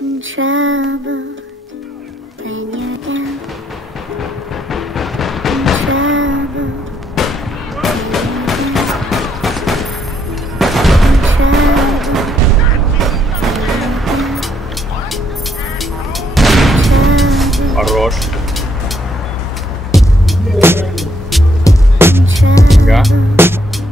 in trouble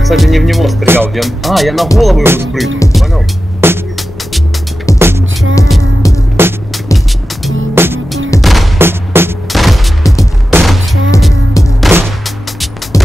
Я, кстати, не в него стрелял. Я... А, я на голову его спрыгнул. Понял?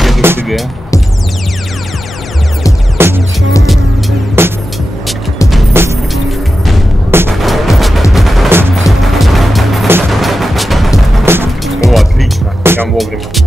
Еду к тебе. О, отлично. Прям вовремя.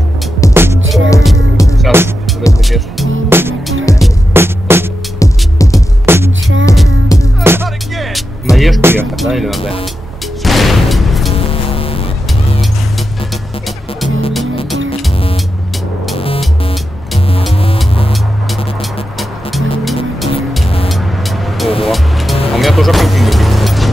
ないのなん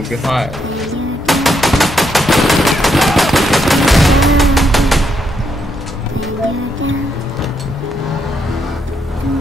Oh god.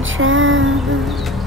Travel.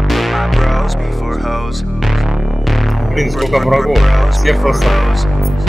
I put my bros before hoes. Блин, сколько врагов. Все просто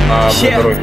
на одной Yeah, дороге.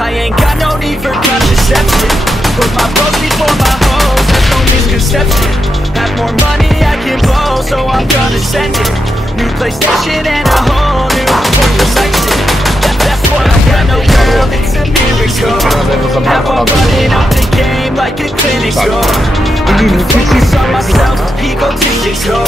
I ain't got no need for contraception. Put my bros before my hoes, there's no misconception. Have more money I can blow, so I'm gonna send it. New PlayStation and a whole new organization. That, that's what I got, no girl, it's a miracle. Now I'm running up the game like a clinic store. I can focus on myself, egotistical.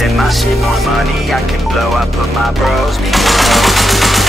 spend my shit, more money I can blow. I put my bros before.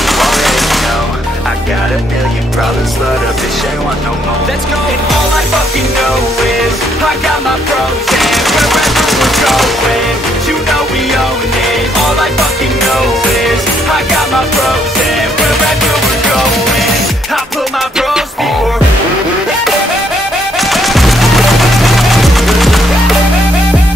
You already know. I got a million problems, but a bitch ain't want no more. Let's go. And all I fucking know is I got my pros and wherever we're going, you know we own it. All I fucking know is I got my pros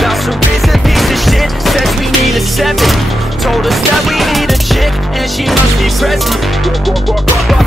Bouncer is a piece of shit, says we need a seven. Told us that we need a chick, and she must be present.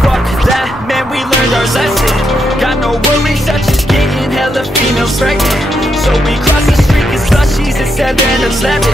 Fuck that, man, we learned our lesson. Got no worries, such as getting hella females pregnant. So we cross the street, cause slushies at 7 Eleven.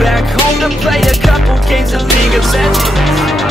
Back home to play a couple games of League of Legends.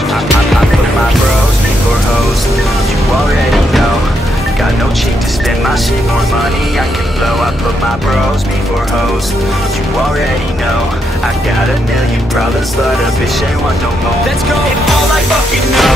I, I, I put my bros before hoes You already know Got no cheek to spend. My shit More money I can blow I put my bros before hoes. You already know I got a million problems But a bitch ain't want no more. Let's go. And all I fucking know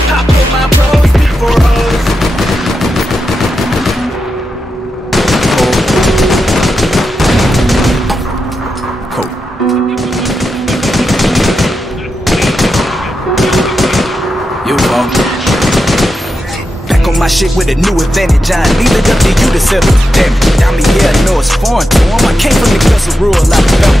shit with a new advantage. I leave it up to you to settle. Damn it, I mean, yeah, I know it's foreign to 'em. I came from the of rural Alabama.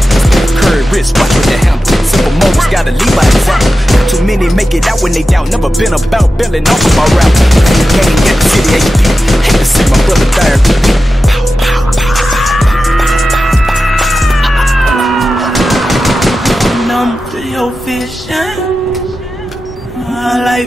Curry wrist, watch with the hammer. Simple moments, gotta lead by example. Too many make it out when they doubt. Never been about billing off of my. Ain't gang at the city,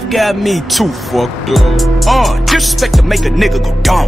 got me too fucked up. Uh, disrespect to make a nigga go dumb.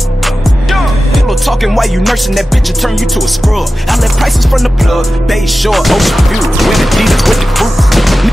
Pillow talking while you nursing that bitch and turn you to a scrub. I let prices from the plug, Bay Shore, Ocean View, win Adidas with the.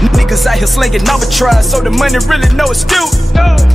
N- niggas out here slinging arbitrage, so the money really no excuse.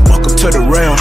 Welcome to the realm.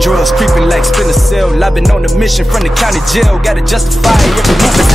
Drugs creeping like spin a cell. I've been on a mission from the county jail. Gotta justify every move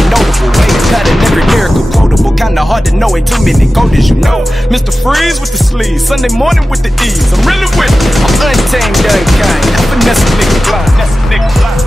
Kinda hard to know, ain't too many coders, you know. Mr. Freeze with the sleeves. Sunday morning with the ease. I'm really with it. I'm untamed, unkind. I'm finesse a nigga blind.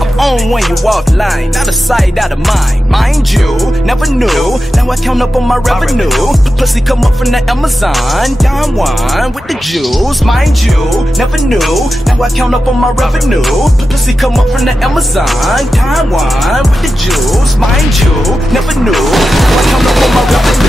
I'm on when you offline. Out of sight, out of mind. Mind you, never knew. Now I count up on my revenue. The Pussy come up from the Amazon. Don Juan with the jewels. Mind you, never knew. Now I count up on my revenue. The Pussy come up from the Amazon. Don Juan with the jewels. Mind you, never knew. Now I count up on my revenue.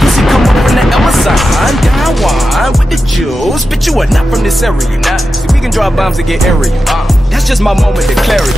Pussy come up from the Amazon. Don Juan with the jewels. Bitch, you are not from this area. Nah, see, we can drop bombs and get area. Uh, that's just my moment of clarity.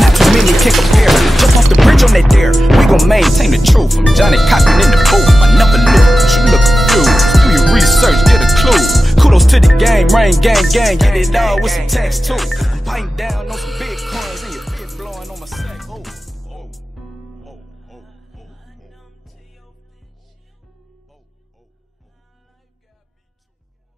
Not too many can compare. Jump off the bridge on that dare. We gon' maintain the truth. I'm Johnnie Cochran in the booth. I never lose. You look confused. Do your research, get a clue. Kudos to the game, rain, gang, gang. Get it all with some text too. I'm biting down on some big.